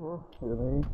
well, I mean,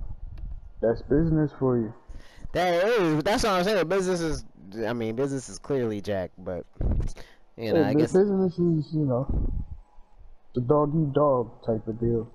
that's business for you. That is, that's what I'm saying. Business is, I mean, business is clearly Jack, but you know, Yeah, I guess business is, you know, the dog eat dog type of deal.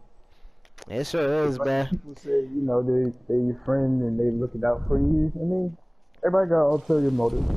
it sure is, Like man. people say, you know, they they your friend and they looking out for you. I mean, everybody got ulterior motives.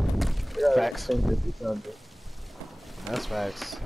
Facts. that they trying to do. That's facts.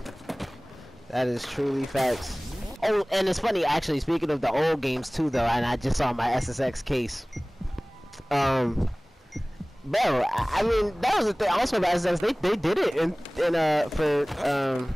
That is truly facts. Oh, and it's funny actually. Speaking of the old games too, though, and I just saw my SSX case. Um, bro, I, I mean that was the thing. Also about SSX, they they did it in in uh for um.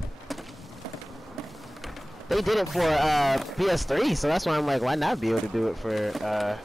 They did it for uh PS3, so that's why I'm like, why not be able to do it for uh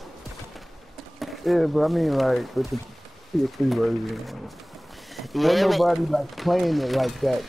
Yeah, but I mean, like with the PS3 version, yeah, but- nobody like playing it like that.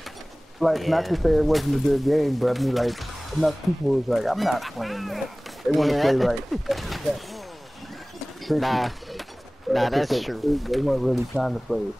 Like, not to say it wasn't a good game, but I mean, like enough people was like, I'm not playing that. They want to Yeah. play like that. Nah, Or nah, that's true. They weren't really trying to play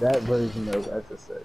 that version of SSX.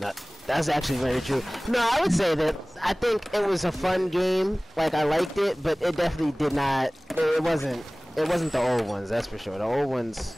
No, that's actually very true. No, I would say that I think it was a fun game. Like I liked it, but it definitely did not. It wasn't. It wasn't the old ones. That's for sure. The old ones.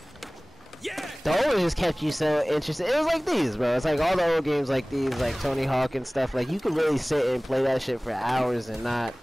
The old just kept you so interested. It was like these, bro. It's like all the old games like these, like Tony Hawk and stuff. Like you could really sit and play that shit for hours and not,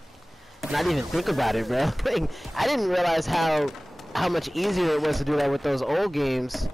not even think about it, bro. Like, I didn't realize how, how much easier it was to do that with those old games,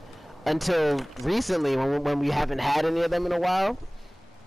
until recently when when we haven't had any of them in a while.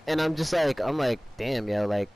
And I'm just like, I'm like, damn, yo, like,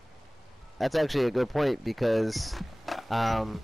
that's actually a good point because, um,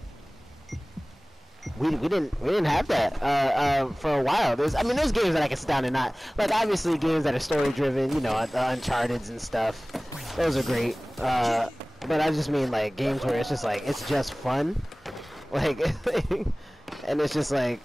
we, we didn't we didn't have that uh, uh, for a while. There's I mean there's games that I can sit down and not like obviously games that are story driven, you know, the Uncharted's and stuff. Those are great. Uh, but I just mean like games where it's just like it's just fun, like, and it's just like,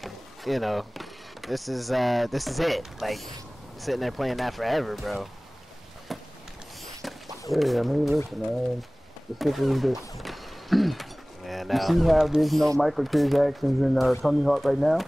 you know, this is uh this is it. Like sitting there playing that forever, bro. Yeah, I mean, listen, man. The You see how there's no microtransactions in uh, Tony Hawk right now?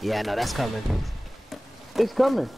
Yeah, no, that's coming. It's coming.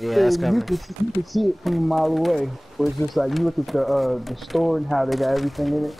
Yeah, that's you coming. Can, you can see it from a mile away. Where it's just like you look at the uh, the store and how they got everything in it.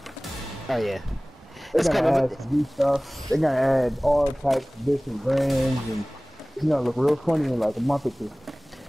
Oh yeah. They're It's gonna add some new stuff. They're gonna add all types of different brands and it's gonna look real funny in like a month or two.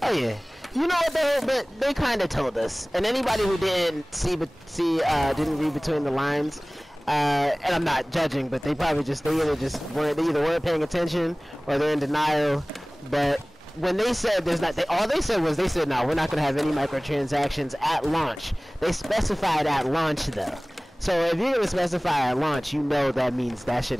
Oh yeah. You know what though? But they kind of told us, and anybody who didn't see, but see, uh, didn't read between the lines, uh, and I'm not judging, but they probably just they either just weren't they either weren't paying attention or they're in denial. But when they said there's not, they all they said was they said no, we're not gonna have any microtransactions at launch. They specified at launch though. So if you're gonna specify at launch, you know that means that shit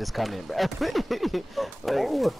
is coming, bro. like, Oh,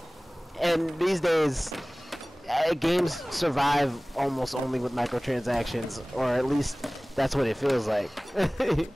and these days uh, games survive almost only with microtransactions or at least that's what it feels like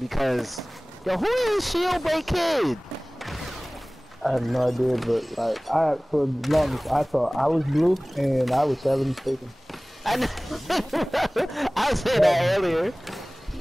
because yo who is Shieldbreak Kid I have no idea, but like I for the longest I thought I was blue and I was sadly mistaken. I, I saying that earlier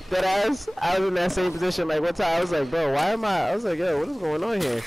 that I was I was in that same position like one time I was like bro why am I I was like yo what is going on here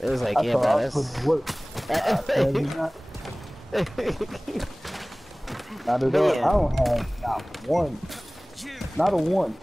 it was like I yeah bro that's. Not. Not at all. yeah. I don't have not one. Not a one.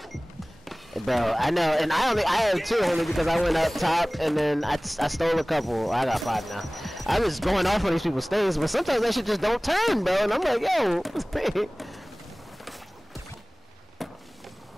Bro, I know, and I only I have two only because I went up top and then I, I stole a couple. I got five now. I was going off on these people's things, but sometimes that shit just don't turn, bro. And I'm like, yo.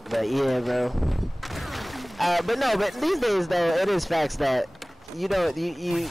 but yeah, bro. Uh, but no, but these days though, it is facts that you know you you,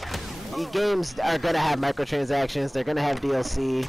you games are gonna have microtransactions. They're gonna have DLC.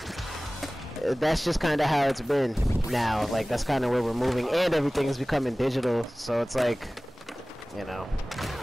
That's just kind of how it's been now. Like that's kind of where we're moving, and everything is becoming digital. So it's like, you know,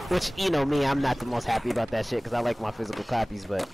which you know me, I'm not the most happy about that shit because I like my physical copies, but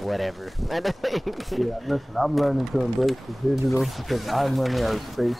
whatever. Yeah, listen, I'm learning to embrace the digital because I'm running out of space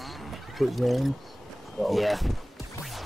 to put games. So, Yeah.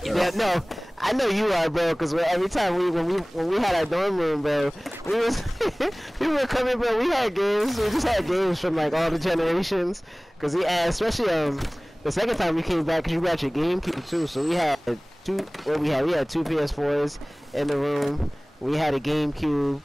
Yeah, no, I know you are, bro. Cause every time we when we when we had our dorm room, bro, we was we were coming, bro. We had games. We just had games from like all the generations. Cause we had, especially um, the second time we came back, cause you brought your GameCube too. So we had two. What we had, we had two PS4s in the room. We had a GameCube.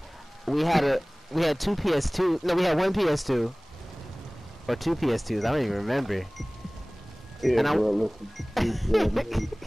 We had a we had two PS2. No, we had one PS2. Or two PS2s. I don't even remember. yeah, And I- bro, listen.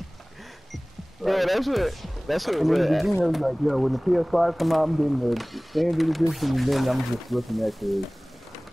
Yeah. Yeah, that's what. That's what. And then we're the at. beginning, I was like, yo, when the PS5 come out, I'm getting the standard edition, and then I'm just looking at the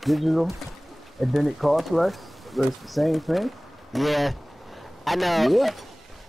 digital, and then it costs less, but it's the same thing. Yeah, I know. Yeah.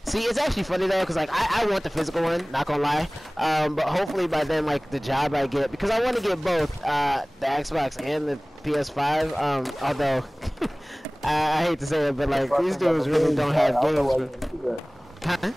See, it's actually funny though, cause like I, I want the physical one, not gonna lie. Um, but hopefully by then, like the job I get, because I want to get both, uh, the Xbox and the PS5. Um, although I, I hate to say it, but like these dudes really don't have I don't know why games. you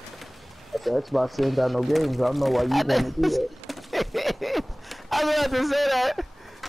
do that. But, huh? The Xbox ain't got no games. I don't know why you want to do that. I was about to say that.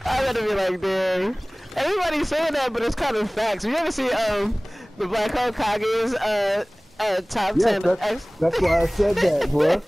I gotta be like, damn. Everybody's saying that, but it's kind of facts. You ever see um the Black Hole Kage's uh uh top Yeah, ten that's, X? that's why I said that, bro.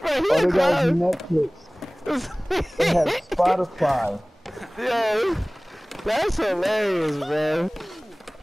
Bro, he All a they got is clown. Netflix. They have Spotify. Yo, that's hilarious, bro.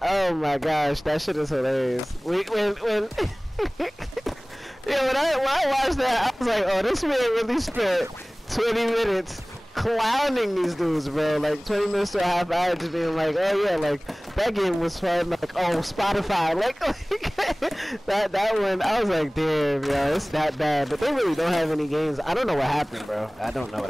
Oh my gosh, that shit is hilarious. We, when when yeah, when I when I watched that, I was like, oh, this man really spent 20 minutes clowning these dudes, bro. Like 20 minutes to a half hour, just being like, oh yeah, like that game was fun. Like oh, Spotify, like, like that that one. I was like, damn, yo, it's that bad. But they really don't have any games. I don't know what happened, bro. I don't know what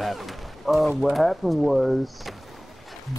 happened. Uh, what happened was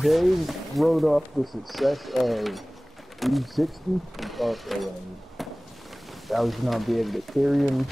they wrote off the success of E60 um, was gonna be able to carry him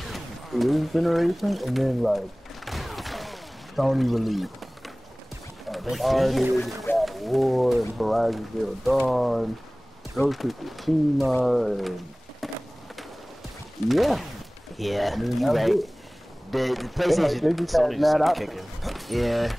through this generation, and then like Sony released uh, Uncharted, God of War, and Horizon Zero Dawn, Ghost of Tsushima, and yeah, Yeah, I mean, you right. it. The, the like, PlayStation they just had Sony's mad been out- kicking. Yeah.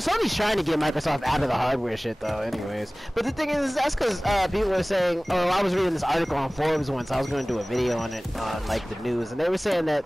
Sony's trying to get Microsoft out of the hardware shit though, anyways. But the thing is, that's cause uh, people are saying, oh, I was reading this article on Forbes once. I was going to do a video on it on like the news, and they were saying that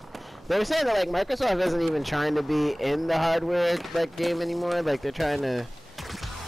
they were saying that like Microsoft isn't even trying to be in the hardware like game anymore. Like they're trying to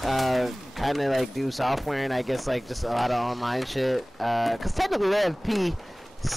uh, kind of like do software and I guess like just a lot of online shit. Uh, cause technically they have PC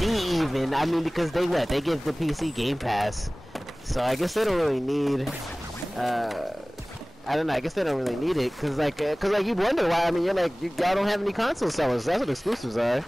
even. I mean, because they what they give the PC Game Pass, so I guess they don't really need. Uh, I don't know. I guess they don't really need it, cause like, uh, cause like you wonder why. I mean, you're like, you, y'all don't have any console sellers. That's what exclusives are.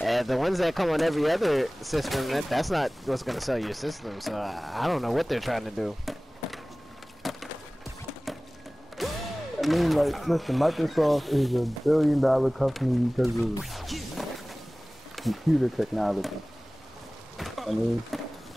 And the ones that come on every other system, that that's not what's gonna sell your system. So I, I don't know what they're trying to do. I mean, like, listen, Microsoft is a billion dollar company because of computer technology. I mean,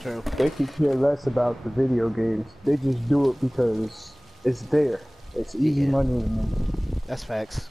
True. they could care less about the video games. They just do it because it's there. It's easy Yeah. money. to. That's facts.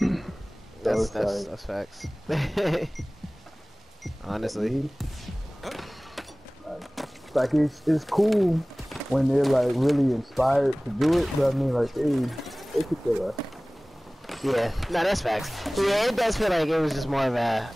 That's that's that's facts. Honestly. like, like it's it's cool when they're like really inspired to do it, but I mean, like they they could care less. Yeah, no, that's facts. Yeah, it does feel like it was just more of a,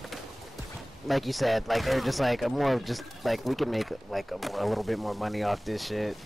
like you said, like they're just like a more of just like we can make like a, a little bit more money off this shit,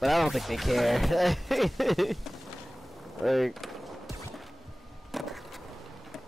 but I don't think they care. like,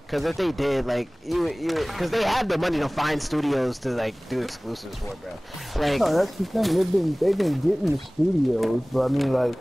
cause if they did, like you, you, cause they had the money to find studios to like do exclusives for, bro. Like, No, that's the thing. They've been they've been getting the studios, but I mean, like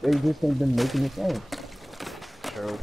they just ain't been making the games. True.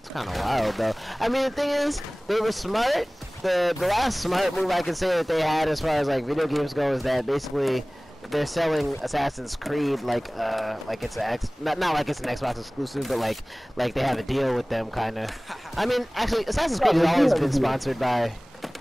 It's kind of wild though. I mean, the thing is, they were smart. The the last smart move I can say that they had as far as like video games go is that basically they're selling Assassin's Creed like uh like it's a X not not like it's an Xbox exclusive, but like like they have a deal with them kind of. I mean, actually, Assassin's Creed has always been sponsored by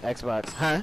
Xbox, huh?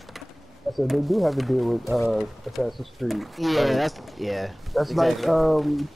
I said they do have a deal with uh, Assassin's Creed. Yeah, that's yeah. that's exactly. like um,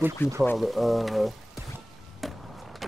what you call it? Uh,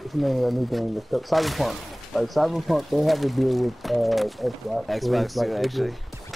what's the name of that new game? Cyberpunk. Like Cyberpunk, they have a deal with uh, Xbox. Xbox like too, actually.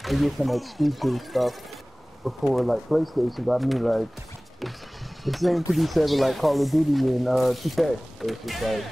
They get some exclusive stuff before like PlayStation. But I mean, like it's, the same to be said with like Call of Duty and uh, 2K. It's just like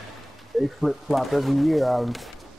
they flip flop every year on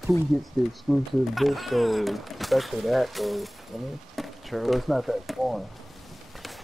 who gets the exclusive this or special that or you know? True. so it's not that foreign.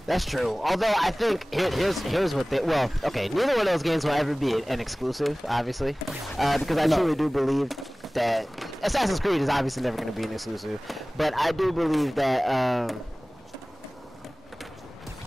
That's true. Although I think here, here's here's what they well okay neither one of those games will ever be an exclusive obviously uh, because I No. truly do believe that Assassin's Creed is obviously never going to be an exclusive but I do believe that um,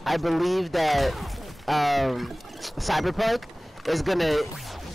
I believe that um, Cyberpunk is gonna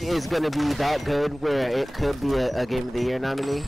is gonna be that good where it could be a, a game of the year nominee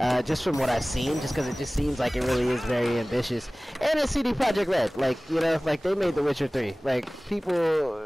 Uh, just from what I've seen, just because it just seems like it really is very ambitious, and it's CD Projekt Red, like you know, like they made The Witcher 3. Like people,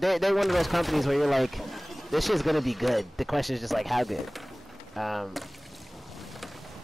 they they're one of those companies where you're like, this shit's gonna be good. The question is just like how good. Um,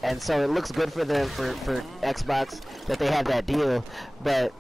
and so it looks good for them for for Xbox that they have that deal, but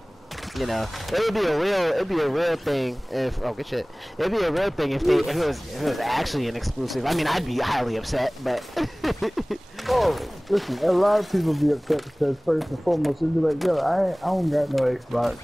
you know, it would be a real, it'd be a real thing if, oh good shit, it'd be a real thing if they, if it was, if it was actually an exclusive. I mean, I'd be highly upset, but. oh, listen, a lot of people be upset because first and foremost, they'd be like, yo, I, I don't got no Xbox.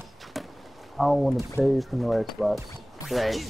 I don't want to pay for no Xbox. Right.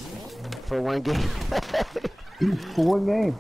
For one game. for one game.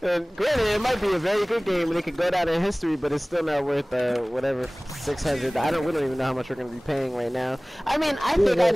And granted, it might be a very good game and it could go down in history, but it's still not worth uh, whatever 600. I don't. We don't even know how much we're gonna be paying right now. I mean, I think yeah,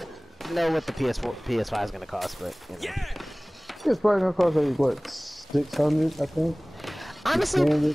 I know what the PS4, PS5 is gonna cost, but you know. yeah, it's probably gonna cost like what 600, I think. Honestly.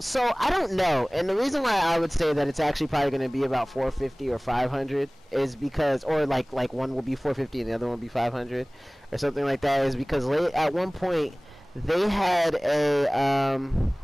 So I don't know, and the reason why I would say that it's actually probably going to be about 450 or 500 is because, or like like one will be 450 and the other one will be 500, or something like that, is because late at one point they had a um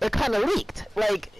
it kind of leaked. Like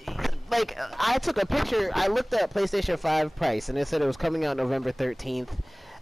like I took a picture I looked at PlayStation 5 price and it said it was coming out November 13th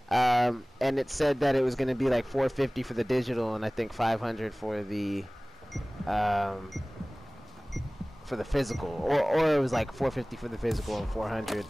um, and it said that it was going to be like 450 for the digital and I think 500 for the um, for the physical. Or, or it was like 450 for the physical and 400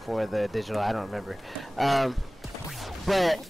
for the digital I don't remember. Um, but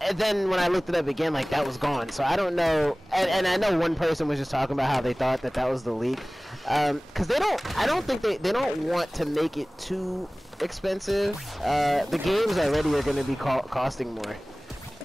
and then when I looked it up again, like that was gone. So I don't know. And, and I know one person was just talking about how they thought that that was the leak, because um, they don't. I don't think they they don't want to make it too expensive. Uh, the games already are going to be co costing more.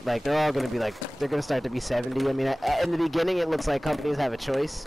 Like they're all going to be like they're going to start to be 70. I mean, in the beginning, it looks like companies have a choice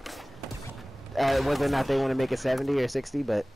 uh, whether or not they want to make it 70 or 60, but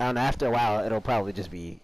I don't know, after a while, it'll probably just be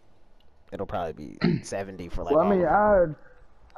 it'll probably be 70 for like. Well, I mean, I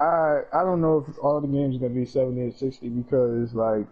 I I don't know if all the games are gonna be seventy or sixty because like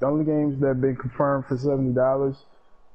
the only games that have been confirmed for seventy dollars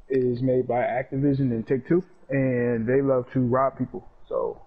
is made by Activision and Take Two, and they love to rob people. So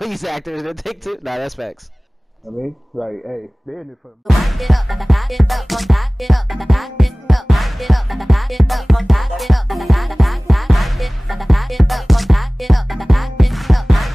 these actors that Take Two. Nah, that's facts. I mean, like, hey, they in it for. Me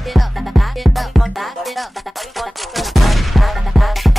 it up, back it up, back it up, back it up.